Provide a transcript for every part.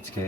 আজকে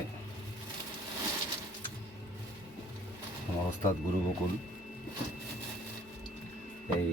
আমার ওস্তাদ গুরু বকুল এই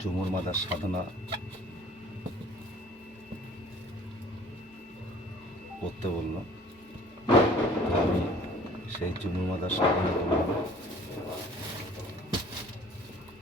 ঝুমুর মাদার সাধনা করতে বলল। আমি সেই ঝুমুর মাদার সাধনা করলাম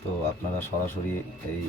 তো আপনারা সরাসরি এই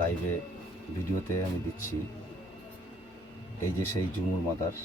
লাইভে ভিডিওতে আমি দিচ্ছি। এই যে সেই ঝুমুর মাদার,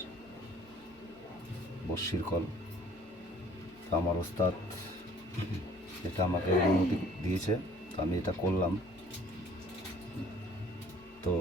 বর্ষির কল, তো আমার ওস্তাদ এটা আমাকে অনুমতি দিয়েছে, তো আমি এটা করলাম। তো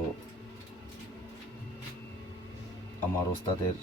আমার ওস্তাদের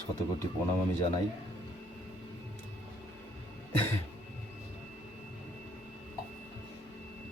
শতকোটি প্রণাম আমি জানাই।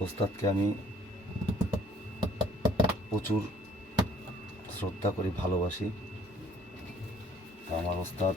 ওস্তাদকে আমি প্রচুর শ্রদ্ধা করি, ভালোবাসি। আমার ওস্তাদ,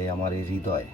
এই আমার এই হৃদয়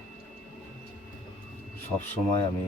সব সময় আমি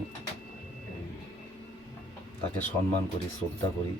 তাকে সম্মান করি, শ্রদ্ধা করি।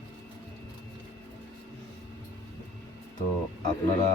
তো আপনারা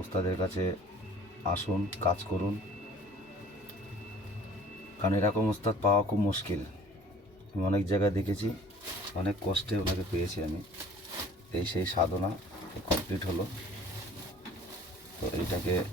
ওস্তাদের কাছে আসুন, কাজ করুন। কারণ এরকম ওস্তাদ পাওয়া খুব মুশকিল। আমি অনেক জায়গায় দেখেছি। অনেক কষ্টে ওনাকে পেয়েছি আমি। এই সেই সাধনা কমপ্লিট হলো। তো এইটাকে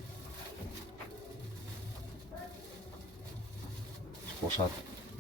প্রসাদ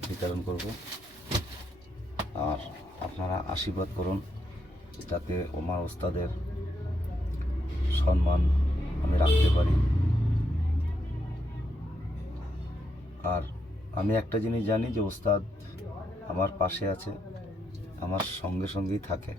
বিতরণ করব। আর আপনারা আশীর্বাদ করুন, যাতে ওমার ওস্তাদের সম্মান আমি রাখতে পারি। আর আমি একটা জিনিস জানি যে ওস্তাদ আমার পাশে আছে। আমার সঙ্গে সঙ্গেই থাকে।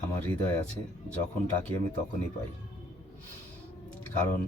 আমার হৃদয় আছে, যখন ডাকি আমি তখনই পাই। কারণ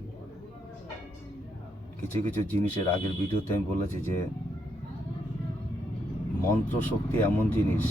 কিছু কিছু জিনিসের আগের ভিডিওতে আমি বলেছি যে মন্ত্র শক্তি এমন জিনিস,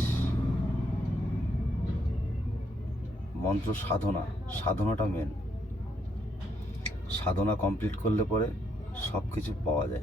মন্ত্র সাধনা, সাধনাটা মেন সাধনা কমপ্লিট করলে পরে সব কিছু পাওয়া যায়।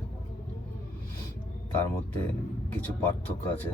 তার মধ্যে কিছু পার্থক্য আছে।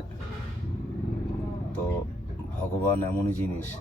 তো ভগবান এমনই জিনিস।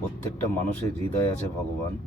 প্রত্যেকটা মানুষের হৃদয় আছে ভগবান।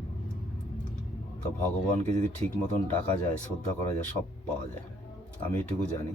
তো ভগবানকে যদি ঠিক মতন ডাকা যায়, শ্রদ্ধা করা যায়, সব পাওয়া যায়। আমি এটুকু জানি।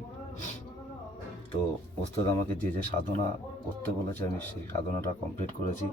তো ওস্তাদ আমাকে যে যে সাধনা করতে বলেছে, আমি সেই সাধনাটা কমপ্লিট করেছি।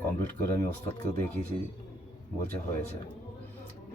কমপ্লিট করে আমি ওস্তাদকেও দেখিয়েছি, বলছে হয়েছে।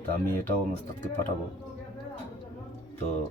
তা আমি এটাও ওস্তাদকে পাঠাবো। তো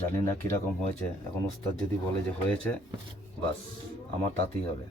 জানি না কীরকম হয়েছে। এখন উস্তাদ যদি বলে যে হয়েছে, বাস আমার তাতেই হবে,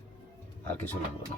আর কিছু লাগবে না।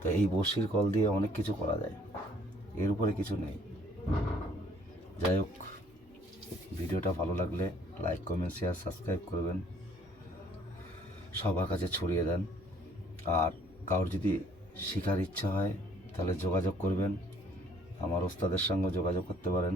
তো এই বড়শির কল দিয়ে অনেক কিছু করা যায়, এর উপরে কিছু নেই। যাই হোক, ভিডিওটা ভালো লাগলে লাইক কমেন্ট শেয়ার সাবস্ক্রাইব করবেন, সবার কাছে ছড়িয়ে দেন। আর কারোর যদি শেখার ইচ্ছা হয়, তাহলে যোগাযোগ করবেন, আমার ওস্তাদের সঙ্গে যোগাযোগ করতে পারেন।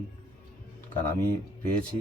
কারণ আমি পেয়েছি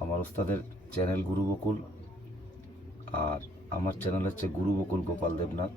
আমার ওস্তাদের চ্যানেল গুরু বকুল আর আমার চ্যানেল হচ্ছে গুরু বকুল গোপাল দেবনাথ।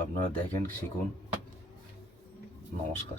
আপনারা দেখেন, শিখুন। নমস্কার।